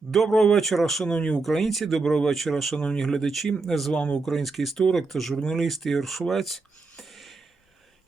Доброго вечора, шановні українці, доброго вечора, шановні глядачі. З вами український історик та журналіст Ігор Швець.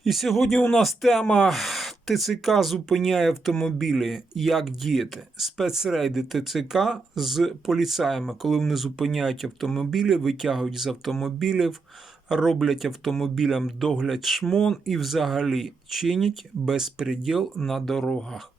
І сьогодні у нас тема ТЦК зупиняє автомобілі. Як діяти? Спецрейди ТЦК з поліцаями, коли вони зупиняють автомобілі, витягують з автомобілів, роблять автомобілям догляд шмон і взагалі чинять безпреділ на дорогах.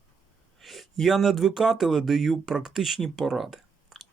Я не адвокат, але даю практичні поради.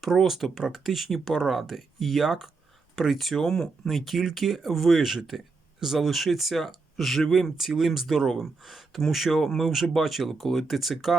Просто практичні поради, як при цьому не тільки вижити, залишитися живим, цілим, здоровим. Тому що ми вже бачили, коли ТЦК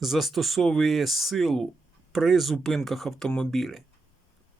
застосовує силу при зупинках автомобілів,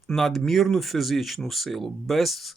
надмірну фізичну силу, без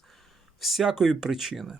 всякої причини.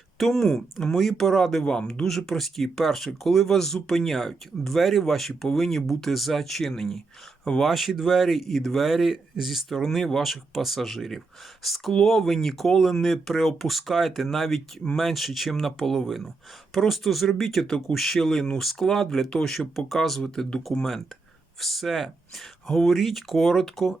Тому мої поради вам дуже прості. Перше, коли вас зупиняють, двері ваші повинні бути зачинені. Ваші двері і двері зі сторони ваших пасажирів. Скло ви ніколи не приопускайте навіть менше, ніж наполовину. Просто зробіть таку щілину скла для того, щоб показувати документи. Все. Говоріть коротко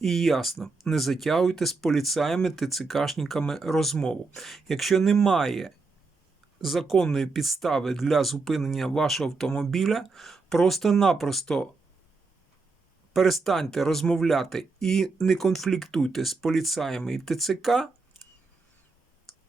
і ясно. Не затягуйте з поліцаями ТЦКшниками розмову. Якщо немає законної підстави для зупинення вашого автомобіля, просто-напросто перестаньте розмовляти і не конфліктуйте з поліцаями і ТЦК.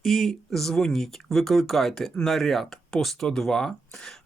І дзвоніть, викликайте наряд по 102,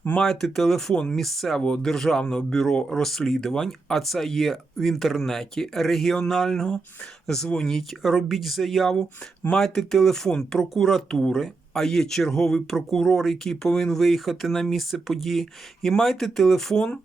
майте телефон місцевого державного бюро розслідувань, а це є в інтернеті регіонального. Дзвоніть, робіть заяву, майте телефон прокуратури, а є черговий прокурор, який повинен виїхати на місце події, і майте телефон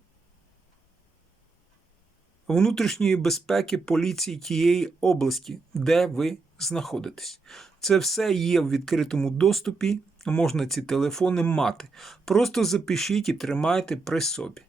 внутрішньої безпеки поліції тієї області, де ви знаходитесь. Це все є в відкритому доступі, можна ці телефони мати. Просто запишіть і тримайте при собі.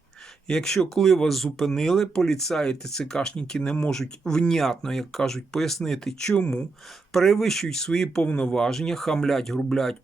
Якщо коли вас зупинили, поліцаї та ЦКшники не можуть внятно, як кажуть, пояснити, чому перевищують свої повноваження, хамлять, грублять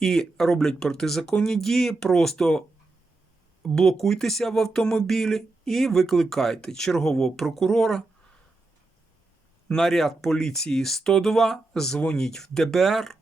і роблять протизаконні дії, просто блокуйтеся в автомобілі і викликайте чергового прокурора. Наряд поліції 102, дзвоніть в ДБР,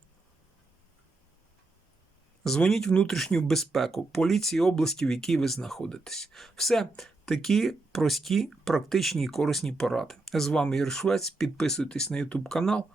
дзвоніть внутрішню безпеку поліції області, в якій ви знаходитесь. Все такі прості, практичні і корисні поради. З вами Ір Швець. Підписуйтесь на YouTube канал,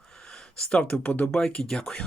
ставте вподобайки. Дякую.